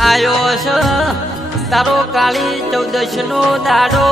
આયો છે? તારો કાળી ચૌદશ નો. દાડો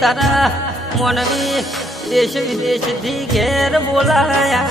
તારા મોનવી દેશ વિદેશથી ઘેર બોલાયા.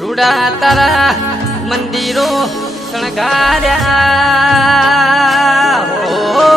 રૂડા તારા મંદિરો શણગાર્યા. હો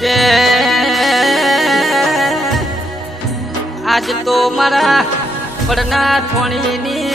કે આજ તો મારા પડના થોણીની,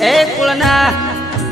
હે કુળના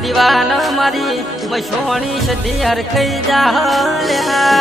દીવાન મારી મસોણી સદી હરખઈ જાહલ્યા.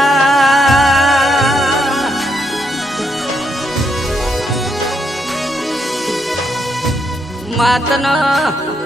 માતન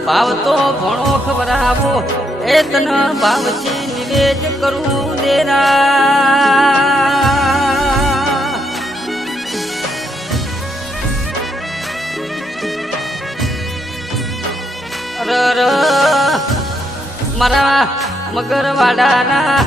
ભાવ તો ભણો ખબરાવો એ તન ભાવથી નિવેદ કરું દેરા. રર મારા મગરવાડાના,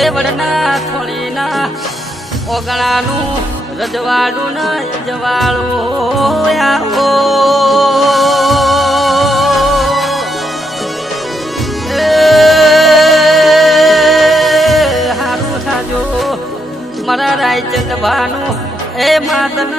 એ વડના થોડીના ઓગણાનું રજવાડું ન જવાળું. ભાનું એ માદન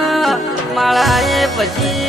માળા એ પછી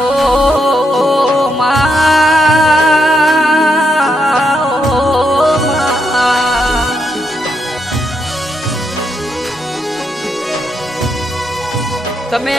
ઓ તમે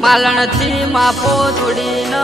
માલણથી માપો જોડીને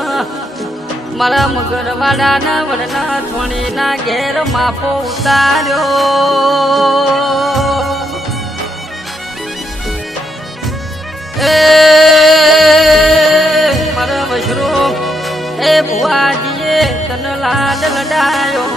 મારા મગરવાડાના વડના થોણીના ઘેર માફો ઉતાર્યો. એ મારા વશરો એ ભુવાજીએ તન લાડ લડાયો.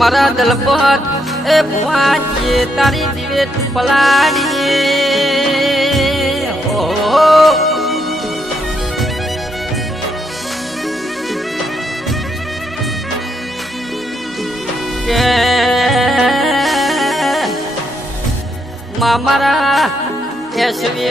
મારા દલપત, એ ભુવાજીએ તારી દિવેટ પલાડીએ મારા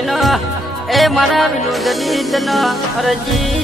નો એ મારા વિનોદની તન અરજી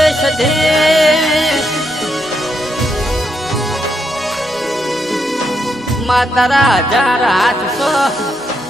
એ સધે માં તારા હજાર હાથ છો,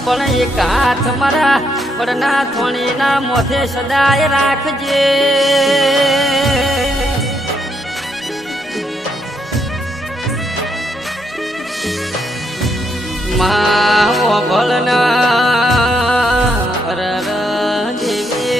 પણ એક હાથ મારા પડના થોણીના મોથે સદાય રાખજે. માં ભલના દેવી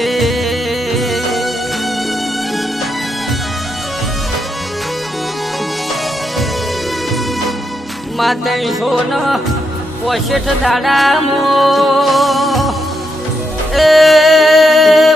માતે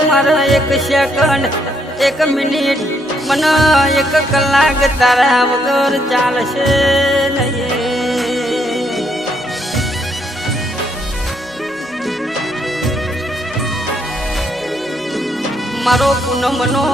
મારા એક સેકન્ડ, એક મિનિટ, મને એક કલાક તારા વગર ચાલશે નહીં. મારો પૂનમનો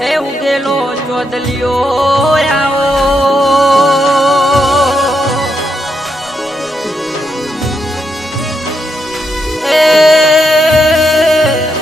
એ ઉગેલો ચોદલિયો આવો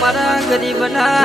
મારા ગરીબના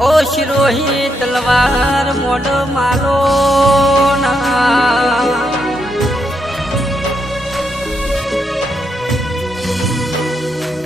ઓ શિરોહી તલવાર મોડ માલો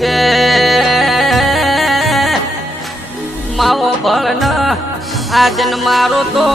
કે માવો ભળન આજન મારો તો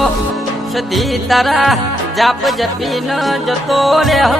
સધી તારા જાપ જપી ન જતો રે હ.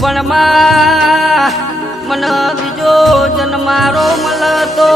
પણ મન બીજો જન મારો મળતો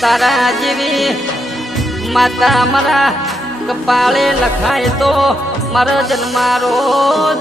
તારા જેવી માતા મારા કપાળે લખાય તો મારો જન્મારો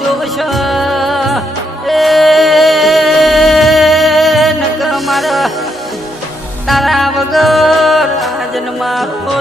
જોશ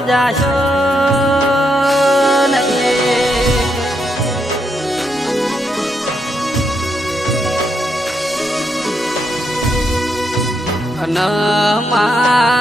જાશ નહીં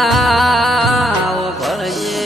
અનમાઓ ભરજે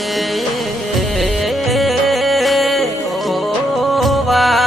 ઓવા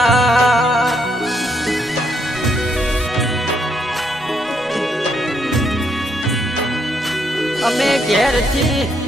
અમે ઘેરથી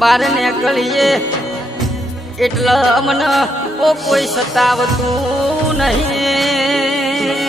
બાર નીકળીએ. એટલે અમને ઓ કોઈ સતાવતું નહીં.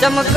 ચમક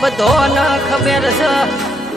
બધો ન ખબર છે,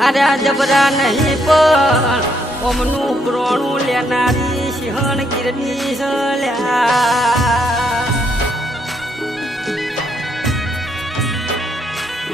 અરે જબરા નહીં, પણ ઓમનું પ્રોણું લેનારી સિંહણ ગીરની સલ્યા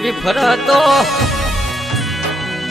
વિફરતો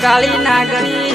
કાળી નાગણી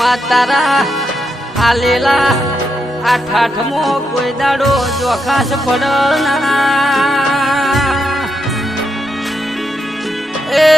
માતારા આલેલા આઠ આઠમો કોઈ દાડો ચોખાશ પડના એ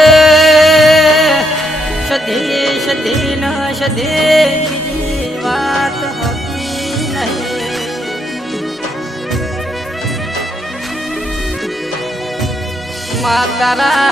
સધી સધી ન સધી વાત હતી. માતારા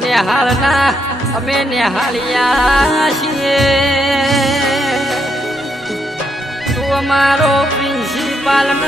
નિહાળના અમે નિહાળ્યા છીએ. તું અમારો પ્રિન્સિપાલ ન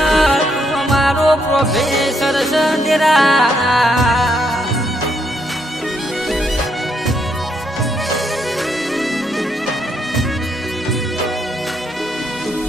તું અમારો પ્રોફેસર સંદેરા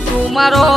તું મારો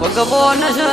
ભગવાન છે.